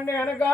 చెప్పండి కనుక.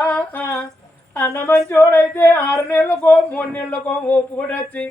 అన్నమంచోడైతే ఆరు నెలలకో మూడు నెలలకో ఓ పూటొచ్చి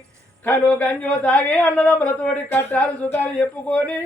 కలు గంజో తాగి అన్నదమ్ములతోటి కట్టాలు సుఖాలు చెప్పుకొని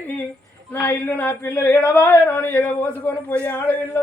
నా ఇల్లు నా పిల్లలు ఎడబాయను అని ఎగ పోసుకొని పోయి ఆడవిల్లు.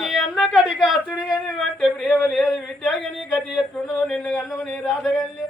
ఈ అన్న కటి కాస్తుడి కానీ అంటే ప్రేమ లేదు విద్య గతి ఎట్లున్నదో నిన్ను కన్నము నీ రాధగల్లి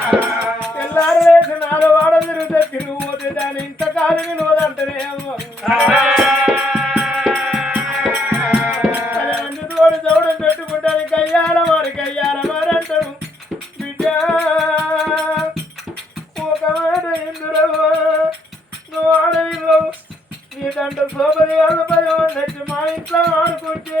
నీదంట సోపరి భయం నచ్చి మా ఇంట్లో ఆడుకుంటే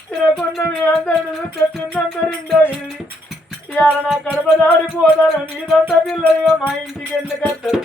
తిరగకుండా మీ అందరిని తిన్నంత రెండో ఇల్లు ఇవాళ నా కడప దాడిపోతారు మీదంతా పిల్లలుగా మా ఇంటికి ఎందుకంటారు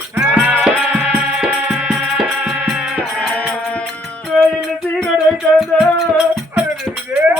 ఇల్లు చీకటైతుందా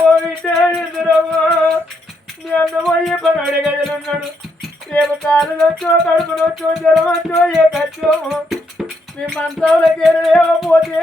ఓ బిడ్డ ఎదురవ్వా మీ అన్న పోయి పని అడిగలున్నాడు రేపు కాలు వచ్చో కడుపు వచ్చో జ్వరం వచ్చో ఏ ఖర్చో మీ మంచాలకి లేకపోతే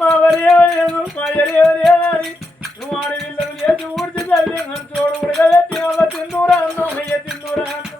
మా వరేవలేదు మా ఎరేవలేదని నువ్వు ఆడ వీళ్ళకి లేచి ఊడ్చి తల్లి నన్ను చూడు ఉడకబెట్టి వాళ్ళ తిందూరా అన్నావు అయ్య తిందూరా కట్ట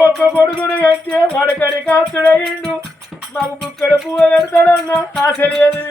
ఒక్క కొడుకుడు కంటే వడకడి కాస్తుడయిండు మాకు బుక్కడ పువ్వు పెడతాడన్న ఆశ లేదు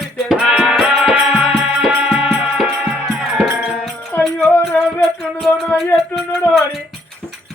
అయ్యో నా ఎట్టుండదో నా ఎట్టుండడో అని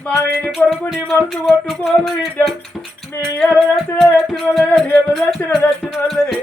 మా ఇంటి కొరకు నీ మనసు కొట్టుకోదు బిడ్డ మీ ఎర ఎత్తిన ఎత్తిన వాళ్ళవే రేపు ఎత్తిన ఎత్తిన వాళ్ళవే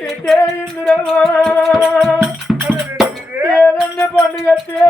బిడ్డ ఏదన్న పండుగ వస్తే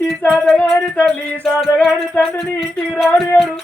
ఈ సాధగాని తల్లి ఈ సాధగాని తండ్రిని ఇంటికి రాలేడు.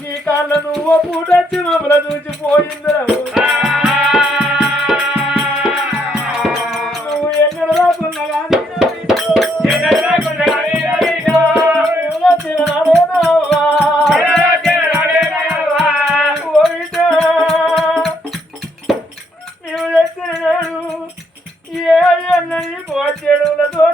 నీ కాళ్ళ నువ్వు పూటొచ్చి మమ్మల్ని చూసి పోయిందిరా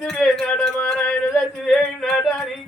మామ మా నాయన చచ్చిపోయినాడ అని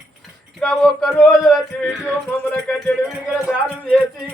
ఒక్క రోజు వచ్చి వీళ్ళు మమ్మల్ని కట్టెడు విడిగల దానం చేసి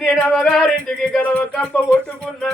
నేను అమ్మగారింటికి గలవ కంప కొట్టుకున్నా.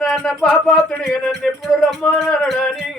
నాన్న పాపాతుడిగా నన్ను ఎప్పుడు రమ్మన్నాడని.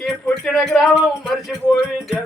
ఈ పుట్టిన గ్రామం మర్చిపోయింది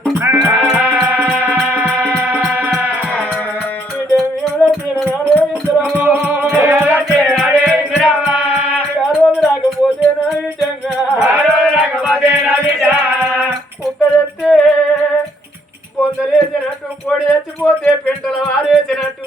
పొందలేసినట్టు కోడి చచ్చిపోతే పెంటల వారేసినట్టు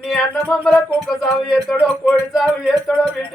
నీ అన్న మమ్మల కుక్క సాగు చేస్తాడో కోడి సాగు చేస్తాడో బిడ్డ.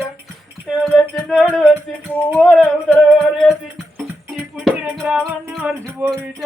నేను తెచ్చినాడు వచ్చి పువ్వు ఉదర వారేసి ఈ పుట్టిన గ్రామాన్ని మర్చిపో బిడ్డ.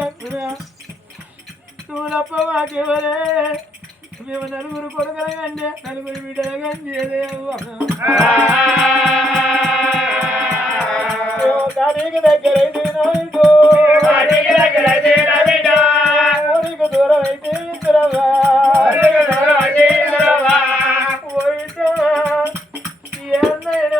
నువ్వు తప్ప మాకెవరే మేము నలుగురు కొడుకుల కంటే నలుగురు బిడ్డల కంటే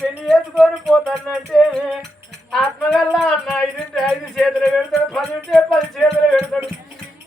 పెళ్ళి చేసుకొని పోతానంటే ఆత్మగల్లా అన్న ఐదు ఐదు చేతులు పెడతాడు పది ఉంటే పది చేతులు పెడతాడు.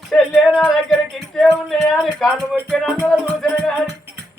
చెల్లె నా దగ్గరికి ఇంతే ఉన్నాయా అని కాళ్ళు మొక్కిన అన్నలు చూసిన కానీ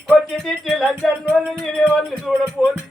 కొచ్చి తిట్టి లంచం వాళ్ళు నేనే వాళ్ళు చూడపోదు.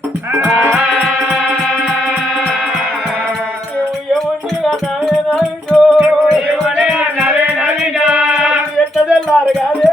నువ్వు ఎవరిని అన్నావే నాయుడు? ఎట్ట తెల్లారు కాదే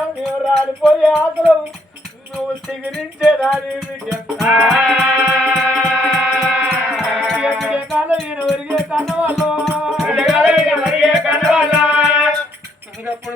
బిడ్డం మేము రాలిపోయే ఆకలు నువ్వు చిగురించే రాలి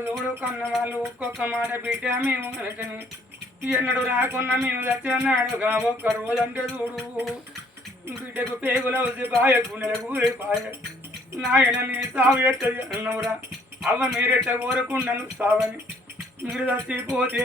చూడు కన్న వాళ్ళు. ఒక్కొక్క మాట బిడ్డ మేము కనుకని ఎన్నడు రాకున్నా మేము చచ్చినాడు కా ఒక్క రోజు అంటే చూడు. బిడ్డకు పేగుల వచ్చి బాయ గుండెల కూరే బాయ. నాయన నీ సాగు ఎట్టది అన్నవురా. అవ్వ మీరెట్ట కోరకుండాను సావని. మీరు చచ్చిపోతే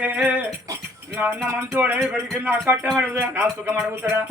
నా అన్న మంచోడే ఇప్పటికి నా కట్టమడుగుతా నా సుఖం అడుగుతారా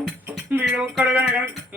మీరు ఒక్కడుగా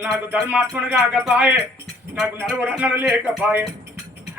నాకు ధర్మాత్ముడు కాకపాయే నాకు నలుగురు అన్నలు లేకపాయే.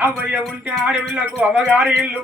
అవ్వయ్య ఉంటే ఆడవిళ్ళకు అవగారి ఇల్లు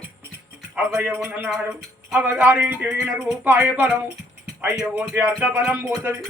అవ్వయ్య ఉన్ననాడు అవగారి ఇంటి వీణ రూపాయ బలము. అయ్య పోతే అర్ధ బలం పోతుంది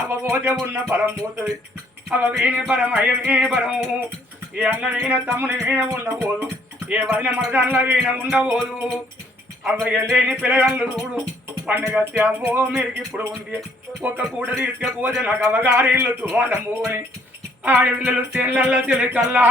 అవ్వ పోతే ఉన్న బలం పోతుంది. అవ వీణ బలం అయ్య వీణ బలము. ఏ అన్న వీణ తమ్ముని వీణ ఉండబోదు. ఏ వదిన మరదన్న వీణ ఉండబోదు. అవ్వయ్య లేని పిల్లగాళ్ళు చూడు. పండుగ అమ్మో మీరికి ఇప్పుడు ఉంది. ఒక్క కూడ తీసుకపోతే నాకు అవగారి ఇల్లు తువాలము అని. ఆడపిల్లలు తెల్లల్ల చిలికల్లా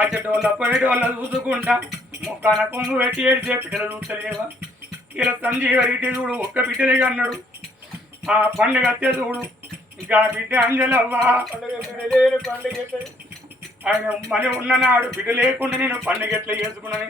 అచ్చటోళ్ళ పోయేటోళ్ళ చూసుకుంటా. మొక్కన కొంగు పెట్టి ఏడిచే బిడ్డలు చూస్తలేవా? ఇలా సంజీవ రెడ్డి చూడు ఒక్క బిడ్డలే అన్నాడు ఆ పండుగ అత్తే చూడు ఇంకా బిడ్డ అంజలవ్వా. పండుగ ఆయన మని ఉన్ననాడు బిడ్డ లేకుండా నేను పండుగ ఎట్లా చేసుకున్నాను?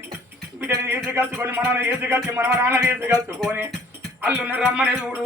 బిడ్డని ఏసుకచ్చుకొని మన ఏసుకచ్చి మన నాన్న ఏసుకచ్చుకొని అల్లుని రమ్మని చూడు.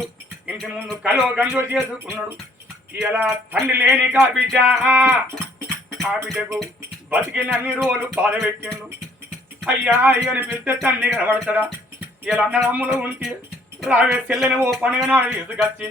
ఇంటి ముందు కలో గంజో చేసుకున్నాడు. ఇలా తండ్రి లేని కా బిడ్డ ఆ బిడ్డకు బతికిన అన్ని రోజులు బాధ పెట్టిండు. అయ్యా అయ్యని పిలిస్తే తండ్రి కనబడతాడా? ఇలా అన్నదమ్ములు ఉంటే రావే చెల్లెని ఓ పండుగ నాడు ఎదుగచ్చి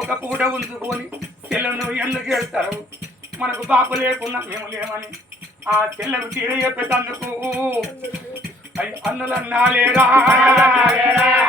ఒక పూట ఉంచుకొని చెల్లెను ఎందుకు వెళ్తారు మనకు బాపు లేకుండా మేము లేమని ఆ చెల్లెకు తీర చెప్పేటందుకు అన్నులన్నా లేరా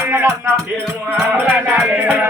అన్నలన్నా లేరు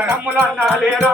తమ్ములన్నా లేరా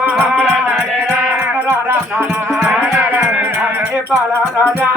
రాజా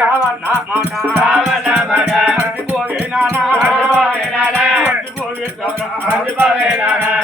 కావన్నా మాట?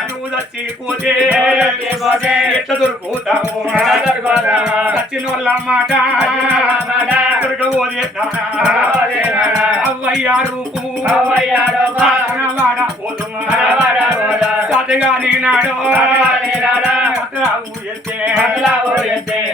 నువ్వు చచ్చిపోతే ఎట్లా దొరుకుతావు చచ్చిన వాళ్ళ మాట దొరకబోదే అవ్వయ్య రూపు వాడ పోదుమా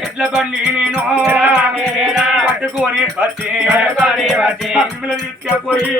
ఎట్ల బండి నేను పట్టుకొని వచ్చి మిమ్మల్ని తీసుకపోయి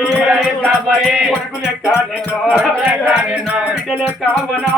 కొడుకు లెక్క నేను బిడ్డ లెక్క అవనా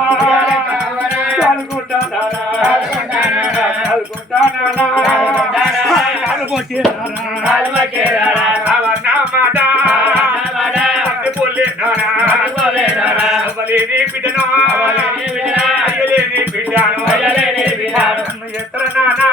అవ్వలేని బిడ్డను అయ్యలేని బిడ్డను ఎత్తర నానా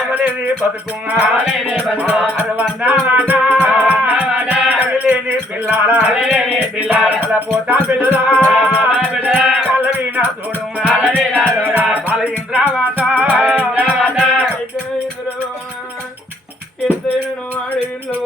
అవ్వలేని బతుకు అరవన్నా నానా తగిలేని పిల్లాల అలా పోతా పిల్లలా కలవీన చూడు బాలయింద్రావాత ఎంతైనా ఆడవిల్లు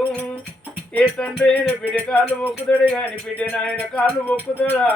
ఏ తండ్రి అయిన బిడ్డ కాళ్ళు మొక్కుతాడు కానీ బిడ్డ నాయన కాళ్ళు మొక్కుతాడా?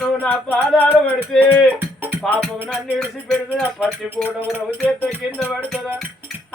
నువ్వు నా పాదాలు పడితే పాపం నన్ను ఇడిసి పెడుతుందా పచ్చి పూట రవ్వు చేత కింద పడుతుందా?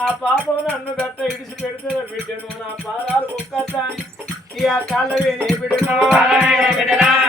ఆ పాపం నన్ను గట్ట ఇడిసి పెడుతుందా బిడ్డ నువ్వు నా పాదాలు అని ఈ ఆ కాళ్ళ వేని బిడ్డను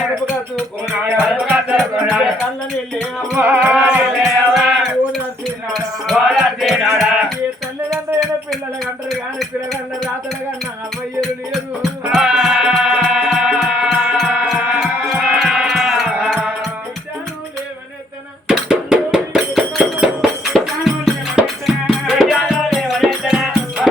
కడుపుగా చూకున్నాడు కళ్ళ నీళ్ళు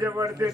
కష్టపడితే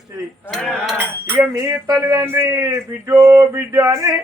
ఇక మీ తల్లిదండ్రి బిడ్డో బిడ్డ అని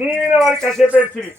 నేను వాళ్ళు కష్టపెడుతుంది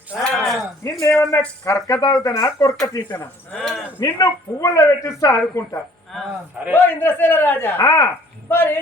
నిన్నేమన్నా కరక తాగుతానా కొరక తీతనా నిన్ను పువ్వుల్లో పెట్టిస్తా ఆడుకుంటా ఓ ఇంద్రసేన రాజా. ఆ, మరి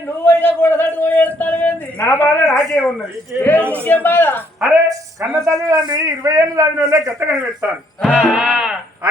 కూడా నా బాధ నాకే ఉన్నది? అరే కన్న తల్లిదండ్రి ఇరవై ఏళ్ళు చదివిన వాళ్ళే గత కనిపెడతాను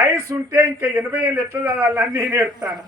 ఐస్ ఉంటే ఇంకా ఎనభై ఏళ్ళు ఎట్లా చదవాలని నేను ఎడతాను?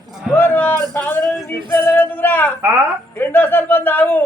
రెండోసారి బంద్ ఆగు.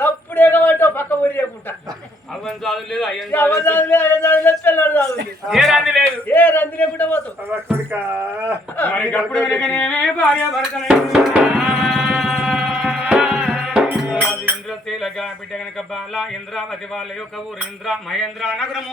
తప్పుడే కాబట్టి పక్క ఊరి చేయకుండా అవన్నీ చదువు లేదు. ఏ రాంది లేదు. ఏ రంది లేకుండా పోతావు. అవ్వ కొడుకా. మరి అప్పుడు వెనకనేమే భార్య ఇంద్రశీలగా బిడ్డ గనక బాల ఇంద్రావతి వాళ్ళ యొక్క ఊరు ఇంద్ర మహేంద్ర నగరము.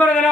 భరతల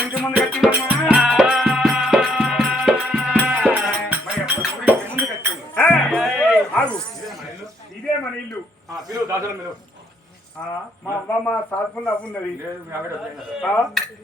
ఇంటి ముందు కట్టిందమ్మా మరి ఊరు ఇంటి ముందు కట్టింది ఇదే మన ఇల్లు పిలువు మీరు ఆ, మా అవ్వ మా ఉన్నది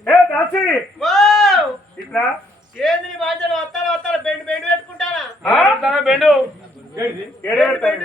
ఏ దాసి వావ్! ఇట్లా ఏంది నీ బాధ్యత వస్తారా వస్తారా బెండు బెండు పెట్టుకుంటారా బెండు పెడతాను.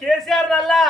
కేసీఆర్ నల్లా.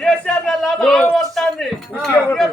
కేసీఆర్ నల్లా బాగా వస్తుంది.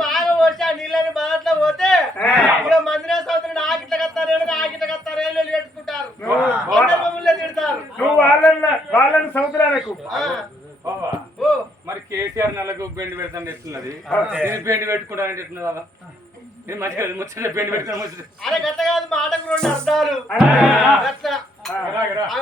బాగా వచ్చి ఆ నీళ్ళని బాగా పోతే ఇక మందిరా సంవత్సరం ఆకిట్ల కత్తారేళ్ళు ఆకిట్ల కత్తారేళ్ళు పెట్టుకుంటారు తిడతారు. నువ్వు వాళ్ళని సముద్రాలకు. మరి కేసీఆర్ నెలకు బెండ్ పెడతాను ఎట్లున్నది నేను బెండ్ పెట్టుకుంటానంటే ఎట్లున్నది బాబా నేను మంచిగా ముచ్చట బెండ్ పెట్టుకుని ముచ్చట. అరే గత కాదు మాటకు రెండు అర్థాలు.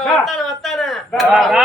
వస్తాను వస్తానా రా.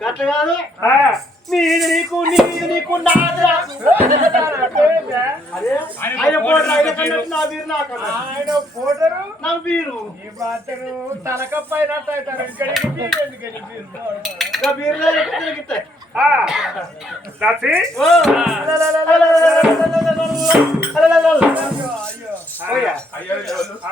గట్ల కాదు నీది నీకు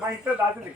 మా ఇంట్లో దాచుది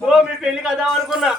ఓ మీ పెళ్ళి కదా అనుకున్నా.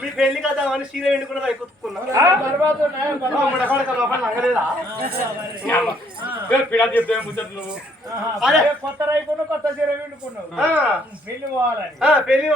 మీ పెళ్ళి కదా అని సీర. ఎండుకున్నదా ఎక్కుతున్నా కొత్త రైకున్న కొత్త సీర వెండుకున్నావు పెళ్ళి పోవాలని. పెళ్ళి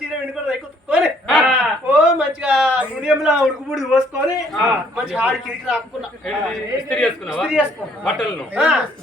సీర వెండుకున్నది ఎక్కుతుకొని ఓ మంచిగా గుడియంలో ఉడుకుబుడి పోసుకొని మంచిగా ఆడి కిరికి రాకున్నా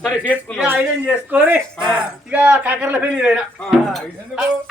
సరే చేసుకున్నా ఐరన్ చేసుకొని ఇక కాకరల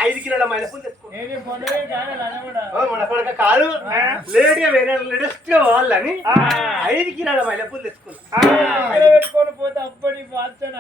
ఐదు కిలోల మైనపు తెచ్చుకున్నా కాదు లేట్ వేరే లేటెస్ట్గా పోవాలని ఐదు కిలోల మైనపు తెచ్చుకున్నా. పోతే అప్పటి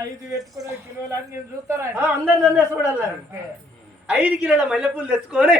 ఐదు పెట్టుకున్న కిలోలు అని నేను చూస్తారా? అందరిని నన్నే చూడాలి ఐదు కిలోల మల్లెపూలు తెచ్చుకొని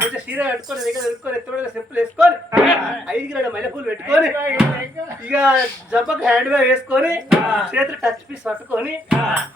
కొంచెం చీర కట్టుకొని దగ్గర తెచ్చుకొని ఎత్తుబడిగా చెప్పులు వేసుకొని ఐదు కిలోల మల్లెపూలు పెట్టుకొని ఇక జబ్బకు హ్యాండ్ బ్యాగ్ వేసుకొని చేతులు టచ్ పీస్ పట్టుకొని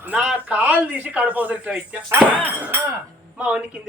నా కాలు తీసి కడపవుతుంది ఇట్లా ఇచ్చా మా వాడిని కింద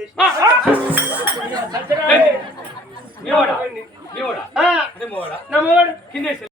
నా మొగాడు. కిందేసి